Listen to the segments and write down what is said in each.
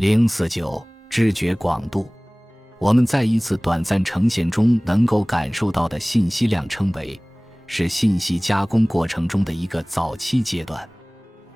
零四九知觉广度，我们在一次短暂呈现中能够感受到的信息量，称为是信息加工过程中的一个早期阶段。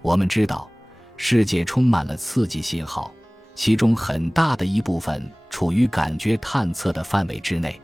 我们知道，世界充满了刺激信号，其中很大的一部分处于感觉探测的范围之内。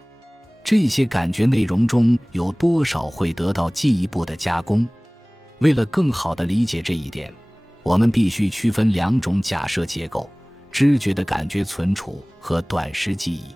这些感觉内容中有多少会得到进一步的加工？为了更好地理解这一点，我们必须区分两种假设结构。知觉的感觉存储和短时记忆，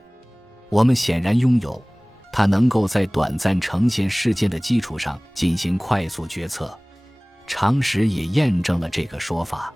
我们显然拥有，它能够在短暂呈现事件的基础上进行快速决策。常识也验证了这个说法。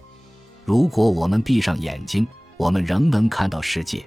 如果我们闭上眼睛，我们仍能看到世界；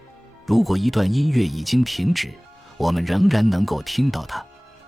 如果一段音乐已经停止，我们仍然能够听到它；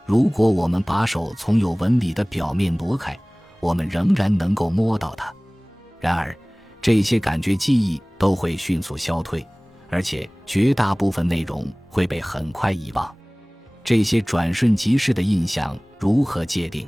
如果我们把手从有纹理的表面挪开，我们仍然能够摸到它。然而，这些感觉记忆都会迅速消退，而且绝大部分内容会被很快遗忘。这些转瞬即逝的印象如何界定？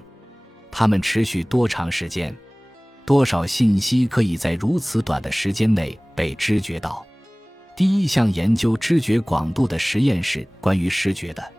它们持续多长时间？多少信息可以在如此短的时间内被知觉到？第一项研究知觉广度的实验是关于视觉的。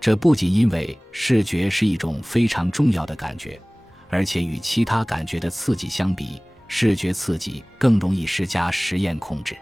这不仅因为视觉是一种非常重要的感觉，而且与其他感觉的刺激相比。视觉刺激更容易施加实验控制，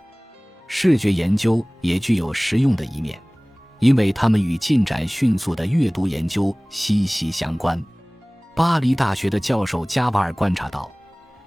视觉研究也具有实用的一面，因为它们与进展迅速的阅读研究息息相关。巴黎大学的教授加瓦尔观察到，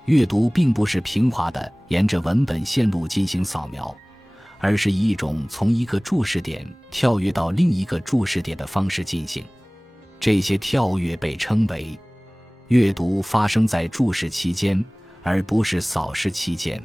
阅读并不是平滑的沿着文本线路进行扫描，而是以一种从一个注视点跳跃到另一个注视点的方式进行。这些跳跃被称为阅读发生在注视期间。而不是扫视期间，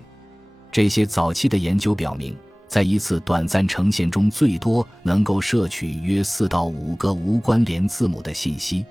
这些早期的研究表明，在一次短暂呈现中，最多能够摄取约四到五个无关联字母的信息。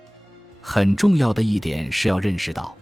很重要的一点是要认识到，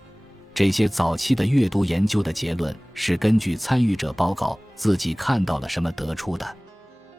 这些早期的阅读研究的结论是根据参与者报告自己看到了什么得出的。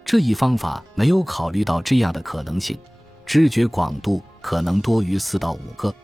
这一方法没有考虑到这样的可能性：知觉广度可能多于四到五个，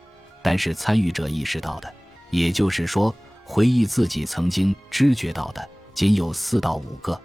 但是参与者意识到的，也就是说。回忆自己曾经知觉到的仅有四到五个。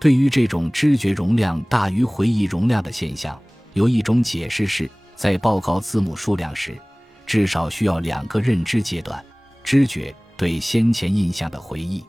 对于这种知觉容量大于回忆容量的现象，有一种解释是在报告字母数量时，至少需要两个认知阶段：知觉对先前印象的回忆。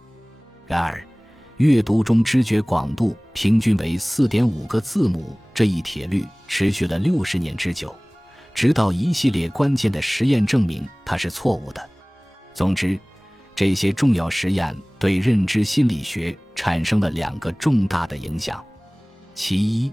然而，阅读中知觉广度平均为四点五个字母这一铁律持续了六十年之久，直到一系列关键的实验证明它是错误的。总之。这些重要实验对认知心理学产生了两个重大的影响：其一，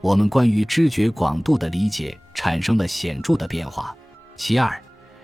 我们关于知觉广度的理解产生了显著的变化；其二，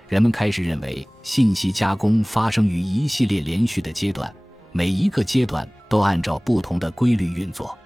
人们开始认为信息加工发生于一系列连续的阶段，每一个阶段都按照不同的规律运作。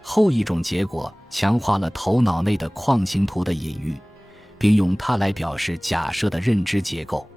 后一种结果强化了头脑内的框形图的隐喻，并用它来表示假设的认知结构。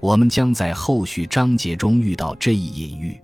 我们将在后续章节中遇到这一隐喻。